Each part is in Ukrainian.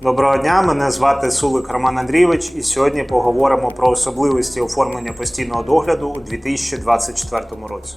Доброго дня, мене звати Сулик Роман Андрійович, і сьогодні поговоримо про особливості оформлення постійного догляду у 2024 році.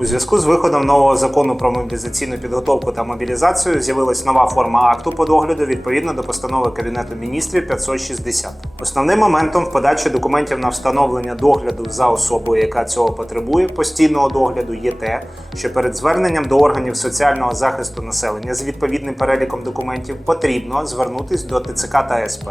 У зв'язку з виходом нового закону про мобілізаційну підготовку та мобілізацію з'явилась нова форма акту по догляду відповідно до постанови Кабінету міністрів 560. Основним моментом в подачі документів на встановлення догляду за особою, яка цього потребує, постійного догляду є те, що перед зверненням до органів соціального захисту населення з відповідним переліком документів потрібно звернутись до ТЦК та СП,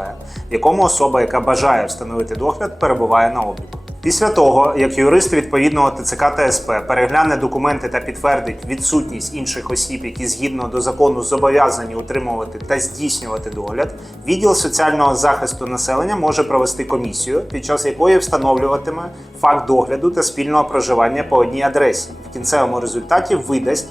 в якому особа, яка бажає встановити догляд, перебуває на обліку. Після того, як юрист відповідного ТЦК та СП перегляне документи та підтвердить відсутність інших осіб, які згідно до закону зобов'язані утримувати та здійснювати догляд, відділ соціального захисту населення може провести комісію, під час якої встановлюватиме факт догляду та спільного проживання по одній адресі. В кінцевому результаті видасть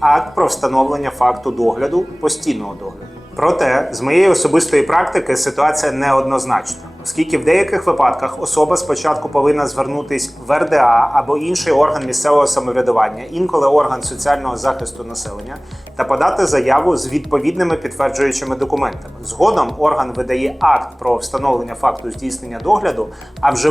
акт про встановлення факту догляду постійного догляду. Проте, з моєї особистої практики, ситуація неоднозначна, оскільки в деяких випадках особа спочатку повинна звернутись в РДА або інший орган місцевого самоврядування, інколи орган соціального захисту населення, та подати заяву з відповідними підтверджуючими документами. Згодом орган видає акт про встановлення факту здійснення догляду, а вже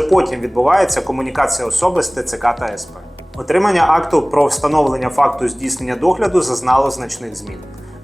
потім відбувається комунікація особи з ТЦК та СП. Отримання акту про встановлення факту здійснення догляду зазнало значних змін.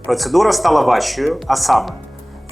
Процедура стала важчою, а саме,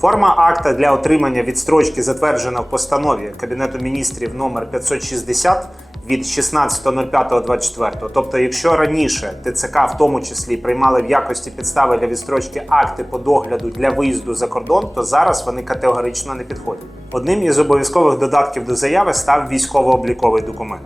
форма акта для отримання відстрочки затверджена в постанові Кабінету міністрів номер 560 від 16.05.24. Тобто, якщо раніше ТЦК в тому числі приймали в якості підстави для відстрочки акти по догляду для виїзду за кордон, то зараз вони категорично не підходять. Одним із обов'язкових додатків до заяви став військово-обліковий документ.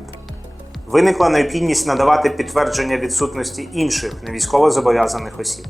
Виникла необхідність надавати підтвердження відсутності інших невійськово-зобов'язаних осіб.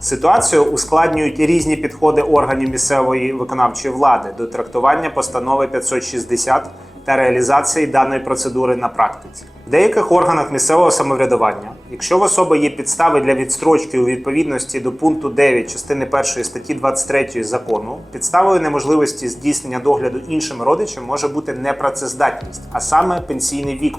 Ситуацію ускладнюють різні підходи органів місцевої виконавчої влади до трактування постанови 560 та реалізації даної процедури на практиці. В деяких органах місцевого самоврядування, якщо в особи є підстави для відстрочки у відповідності до пункту 9 частини 1 статті 23 закону, підставою неможливості здійснення догляду іншим родичам може бути непрацездатність, а саме пенсійний вік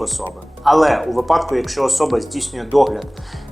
особи. Але у випадку, якщо особа здійснює догляд,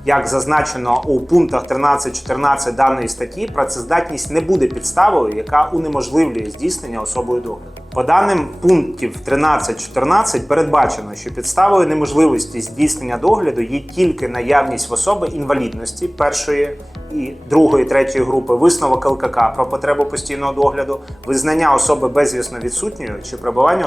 як зазначено у пунктах 13-14 даної статті, працездатність не буде підставою, яка унеможливлює здійснення особою догляду. По даним пунктів 13-14 передбачено, що підставою неможливості здійснення догляду є тільки наявність в особи інвалідності першої і другої, третьої групи, висновок ЛКК про потребу постійного догляду, визнання особи безвісно відсутньою чи перебування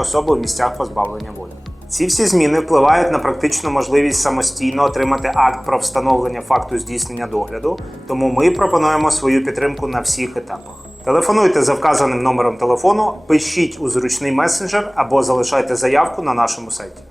особи в місцях позбавлення волі. Ці всі зміни впливають на практичну можливість самостійно отримати акт про встановлення факту здійснення догляду, тому ми пропонуємо свою підтримку на всіх етапах. Телефонуйте за вказаним номером телефону, пишіть у зручний месенджер або залишайте заявку на нашому сайті.